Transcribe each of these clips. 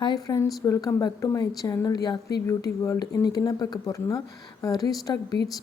Hi friends welcome back to my channel Yathvi beauty world இன்றைக்கி என்ன பார்க்க போகிறோன்னா ரீஸ்டாக் பீட்ஸ்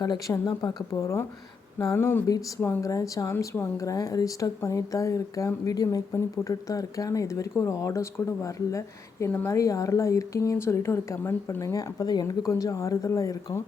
கலெக்ஷன் தான் பார்க்க போகிறோம் நானும் பீட்ஸ் வாங்குகிறேன் சாம்ஸ் வாங்குகிறேன் ரீஸ்டாக் பண்ணிட்டு தான் இருக்கேன் வீடியோ மேக் பண்ணி போட்டுட்டு தான் இருக்கேன். ஆனால் இது வரைக்கும் ஒரு ஆர்டர்ஸ் கூட வரல. என்ன மாதிரி யாரெல்லாம் இருக்கீங்கன்னு சொல்லிட்டு ஒரு கமெண்ட் பண்ணுங்கள் அப்போ தான் எனக்கு கொஞ்சம் ஆறுதலாக இருக்கும்.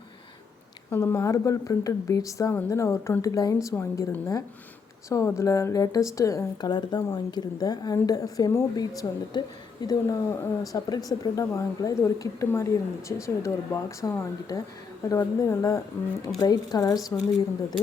அந்த மார்பிள் பிரிண்டட் பீட்ஸ் தான் வந்து நான் ஒரு டுவெண்ட்டி லைன்ஸ் வாங்கியிருந்தேன். ஸோ அதில் லேட்டஸ்ட்டு கலர் தான் வாங்கியிருந்தேன். அண்டு ஃபெமோ பீட்ஸ் வந்துட்டு இது ஒன்று செப்பரேட் செப்பரேட்டாக வாங்கலை. இது ஒரு கிட்டு மாதிரி இருந்துச்சு. ஸோ இது ஒரு பாக்ஸாக வாங்கிட்டேன். அது வந்து நல்லா ப்ரைட் கலர்ஸ் வந்து இருந்தது.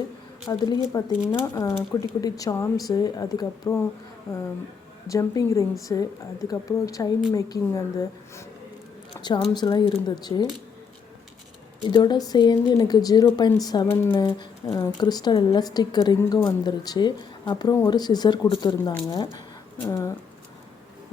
அதுலேயே பார்த்திங்கன்னா குட்டி குட்டி சாம்ஸு அதுக்கப்புறம் ஜம்பிங் ரிங்ஸு அதுக்கப்புறம் செயின் மேக்கிங் அந்த சாம்ஸ்லாம் இருந்துச்சு. இதோட சேர்ந்து எனக்கு zero point seven crystal elastic ரிங்கும் வந்துருச்சு. அப்புறம் ஒரு சிசர் கொடுத்துருந்தாங்க.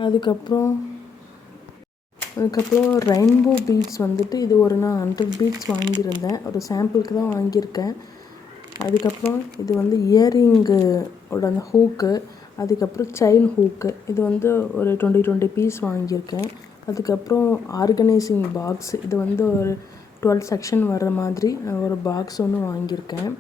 அதுக்கப்புறம் அதுக்கப்புறம் ரெயின்போ பீட்ஸ் வந்துட்டு இது ஒரு நான் ஹண்ட்ரட் பீட்ஸ் வாங்கியிருந்தேன். ஒரு சாம்பிளுக்கு தான் வாங்கியிருக்கேன். அதுக்கப்புறம் இது வந்து இயரிங்கு ஓட அந்த ஹூக்கு அதுக்கப்புறம் செயின் ஹூக்கு இது வந்து ஒரு டுவெண்ட்டி டுவெண்ட்டி பீஸ் வாங்கியிருக்கேன். அதுக்கப்புறம் ஆர்கனைசிங் பாக்ஸ் இது வந்து ஒரு டுவெல் செக்ஷன் வர்ற மாதிரி ஒரு பாக்ஸ் ஒன்று வாங்கியிருக்கேன்.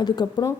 அதுக்கப்புறம்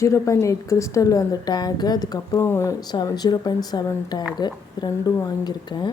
ஜீரோ பாயிண்ட் எயிட் கிறிஸ்டல் அந்த டேகு அதுக்கப்புறம் seven zero point seven tag ரெண்டும் வாங்கியிருக்கேன்.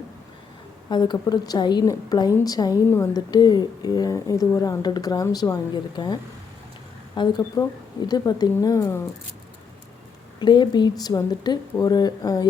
அதுக்கப்புறம் செயின் ப்ளைன் செயின் வந்துட்டு இது ஒரு ஹண்ட்ரட் கிராம்ஸ் வாங்கியிருக்கேன். அதுக்கப்புறம் இது பார்த்திங்கன்னா ப்ளே பீட்ஸ் வந்துட்டு ஒரு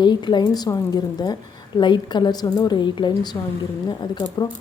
எயிட் லைன்ஸ் வாங்கியிருந்தேன். லைட் கலர்ஸ் வந்து ஒரு எயிட் லைன்ஸ் வாங்கியிருந்தேன். அதுக்கப்புறம்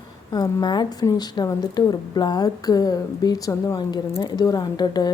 மேட் ஃபினிஷில் வந்துட்டு ஒரு பிளாக்கு பீட்ஸ் வந்து வாங்கியிருந்தேன். இது ஒரு ஹண்ட்ரடு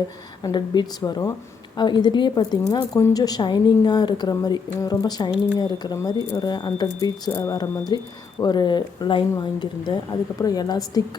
ஹண்ட்ரட் பீட்ஸ் வரும். இதுலேயே பார்த்தீங்கன்னா கொஞ்சம் ஷைனிங்காக இருக்கிற மாதிரி ரொம்ப ஷைனிங்காக இருக்கிற மாதிரி ஒரு ஹண்ட்ரட் பீட்ஸ் வர மாதிரி ஒரு லைன் வாங்கியிருந்தேன். அதுக்கப்புறம் எலாஸ்டிக்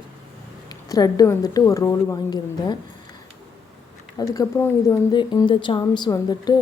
த்ரெட்டு வந்துட்டு ஒரு ரோல் வாங்கியிருந்தேன். அதுக்கப்புறம் இது வந்து இந்த சாம்ஸ் வந்துட்டு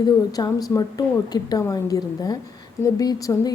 இது சாம்ஸ் மட்டும் கிட்டாக வாங்கியிருந்தேன். இந்த பீட்ஸ் வந்து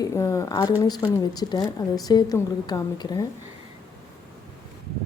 ஆர்கனைஸ் பண்ணி வச்சுட்டேன். அதை சேர்த்து உங்களுக்கு காமிக்கிறேன்.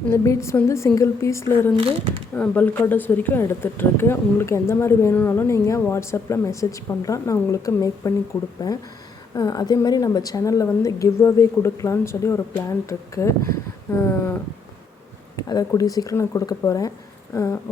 இந்த பீட்ஸ் வந்து சிங்கிள் பீஸ்லேருந்து பல்க் ஆர்டர்ஸ் வரைக்கும் எடுத்துகிட்ருக்கு உங்களுக்கு எந்த மாதிரி வேணும்னாலும் நீங்கள் வாட்ஸ்அப்பில் மெசேஜ் பண்ணுறேன் நான் உங்களுக்கு மேக் பண்ணி கொடுப்பேன். அதே மாதிரி நம்ம சேனலில் வந்து கிவ் அவே கொடுக்கலான்னு சொல்லி ஒரு பிளான் இருக்குது அதை கூடிய சீக்கிரம் நான் கொடுக்க போகிறேன்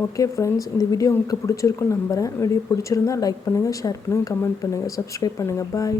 ஓகே ஃப்ரெண்ட்ஸ் இந்த வீடியோ உங்களுக்கு பிடிச்சிருக்குன்னு நம்புகிறேன் வீடியோ பிடிச்சிருந்தா லைக் பண்ணுங்கள் ஷேர் பண்ணுங்கள் கமெண்ட் பண்ணுங்கள் சப்ஸ்கிரைப் பண்ணுங்கள் பாய்